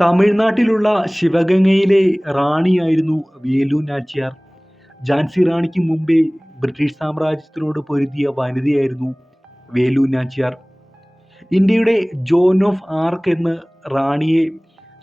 തമിഴ്നാട്ടിലുള്ള ശിവഗംഗയിലെ റാണിയായിരുന്നു വേലു നാച്ചിയാർ. ഝാൻസി റാണിക്ക് മുമ്പേ ബ്രിട്ടീഷ് സാമ്രാജ്യത്തിനോട് പൊരുതിയ വനിതയായിരുന്നു വേലു നാച്ചിയാർ. ഇന്ത്യയുടെ ജോൺ ഓഫ് ആർക്ക് എന്ന് റാണിയെ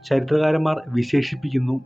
ചരിത്രകാരന്മാർ വിശേഷിപ്പിക്കുന്നു.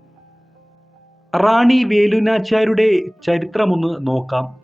റാണി വേലു നാച്ചിയാരുടെ ചരിത്രമൊന്ന് നോക്കാം.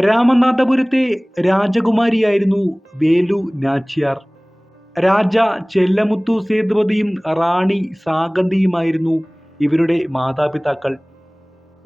രാമനാഥപുരത്തെ രാജകുമാരിയായിരുന്നു വേലു നാച്ചിയാർ. രാജ ചെല്ലമുത്തു സേതുപതിയും റാണി സാഗന്തിയുമായിരുന്നു ഇവരുടെ മാതാപിതാക്കൾ.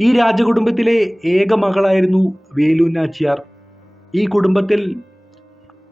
ഈ രാജകുടുംബത്തിലെ ഏക മകളായിരുന്നു വേലുനാച്ചിയാർ ഈ കുടുംബത്തിൽ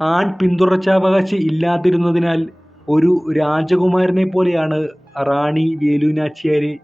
ആൺ പിന്തുടർച്ചാവകാശി ഇല്ലാതിരുന്നതിനാൽ ഒരു രാജകുമാരനെ പോലെയാണ് റാണി വേലുനാച്ചിയാരെ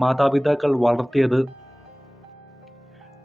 മാതാപിതാക്കൾ വളർത്തിയത്.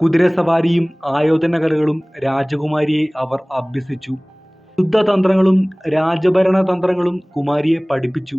കുതിരസവാരിയും ആയോധന കലകളും രാജകുമാരിയെ അവർ അഭ്യസിച്ചു. യുദ്ധതന്ത്രങ്ങളും രാജഭരണ തന്ത്രങ്ങളും കുമാരിയെ പഠിപ്പിച്ചു.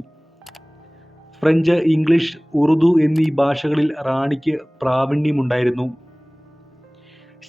ഫ്രഞ്ച്, ഇംഗ്ലീഷ്, ഉറുദു എന്നീ ഭാഷകളിൽ റാണിക്ക് പ്രാവീണ്യമുണ്ടായിരുന്നു.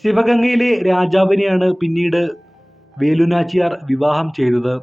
ശിവഗംഗയിലെ രാജാവിനെയാണ് പിന്നീട് വേലുനാച്ചിയാർ വിവാഹം ചെയ്തത്.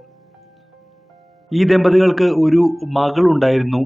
ഈ ദമ്പതികൾക്ക് ഒരു മകളുണ്ടായിരുന്നു.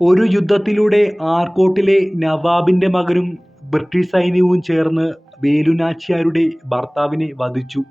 ഒരു യുദ്ധത്തിലൂടെ ആർക്കോട്ടിലെ നവാബിന്റെ മകനും ബ്രിട്ടീഷ് സൈന്യവും ചേർന്ന് വേലുനാച്ചിയാരുടെ ഭർത്താവിനെ വധിച്ചു.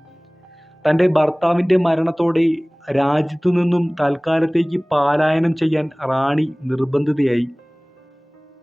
തന്റെ ഭർത്താവിന്റെ മരണത്തോടെ രാജ്യത്തു നിന്നും തൽക്കാലത്തേക്ക് പാലായനം ചെയ്യാൻ റാണി നിർബന്ധിതയായി.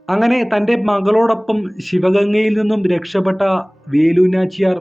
അങ്ങനെ തന്റെ മകളോടൊപ്പം ശിവഗംഗയിൽ നിന്നും രക്ഷപ്പെട്ട വേലുനാച്ചിയാർ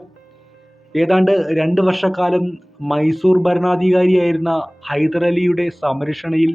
ഏതാണ്ട് രണ്ട് വർഷക്കാലം മൈസൂർ ഭരണാധികാരിയായിരുന്ന ഹൈദരലിയുടെ സംരക്ഷണയിൽ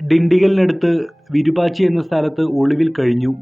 ഡിണ്ടിഗലിനടുത്ത് വിരുപാച്ചി എന്ന സ്ഥലത്ത് ഒളിവിൽ കഴിഞ്ഞു.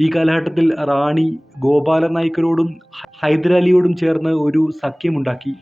ഈ കാലഘട്ടത്തിൽ റാണി ഗോപാല നായ്ക്കരോടും ഹൈദരാലിയോടും ചേർന്ന് ഒരു സഖ്യമുണ്ടാക്കി.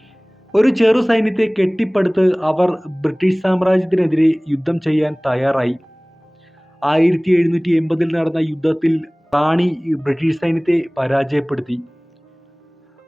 ഒരു ചെറു സൈന്യത്തെ കെട്ടിപ്പടുത്ത് അവർ ബ്രിട്ടീഷ് സാമ്രാജ്യത്തിനെതിരെ യുദ്ധം ചെയ്യാൻ തയ്യാറായി. ആയിരത്തി എഴുന്നൂറ്റി എൺപതിൽ നടന്ന യുദ്ധത്തിൽ റാണി ബ്രിട്ടീഷ് സൈന്യത്തെ പരാജയപ്പെടുത്തി.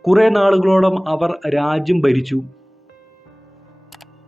കുറേ നാളുകളോളം അവർ രാജ്യം ഭരിച്ചു.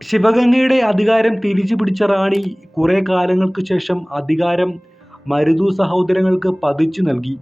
ശിവഗംഗയുടെ അധികാരം തിരിച്ചു പിടിച്ച റാണി കുറേ കാലങ്ങൾക്ക് ശേഷം അധികാരം മരുതു സഹോദരങ്ങൾക്ക് പതിച്ചു നൽകി.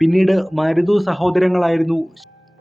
പിന്നീട് മരുതു സഹോദരങ്ങളായിരുന്നു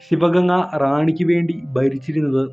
ശിവഗംഗ റാണിക്ക് വേണ്ടി ഭരിച്ചിരുന്നത്.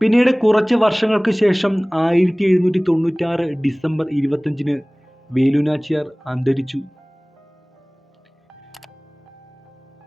പിന്നീട് കുറച്ച് വർഷങ്ങൾക്ക് ശേഷം ആയിരത്തി എഴുന്നൂറ്റി തൊണ്ണൂറ്റാറ് ഡിസംബർ ഇരുപത്തഞ്ചിന് വേലുനാച്ചിയാർ അന്തരിച്ചു.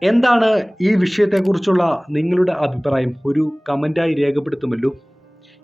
എന്താണ് ഈ വിഷയത്തെക്കുറിച്ചുള്ള നിങ്ങളുടെ അഭിപ്രായം ഒരു കമന്റായി രേഖപ്പെടുത്തുമല്ലോ.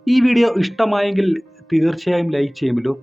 ഈ വീഡിയോ ഇഷ്ടമായെങ്കിൽ തീർച്ചയായും ലൈക്ക് ചെയ്യുമല്ലോ.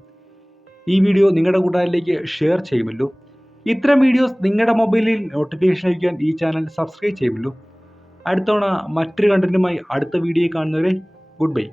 ഈ വീഡിയോ നിങ്ങളുടെ കൂട്ടുകാരിലേക്ക് ഷെയർ ചെയ്യുമല്ലോ. ഇത്തരം വീഡിയോസ് നിങ്ങളുടെ മൊബൈലിൽ നോട്ടിഫിക്കേഷൻ അയക്കാൻ ഈ ചാനൽ സബ്സ്ക്രൈബ് ചെയ്യുമല്ലോ. അടുത്തവണ മറ്റൊരു കണ്ടന്റുമായി അടുത്ത വീഡിയോ കാണുന്നവരെ ഗുഡ് ബൈ.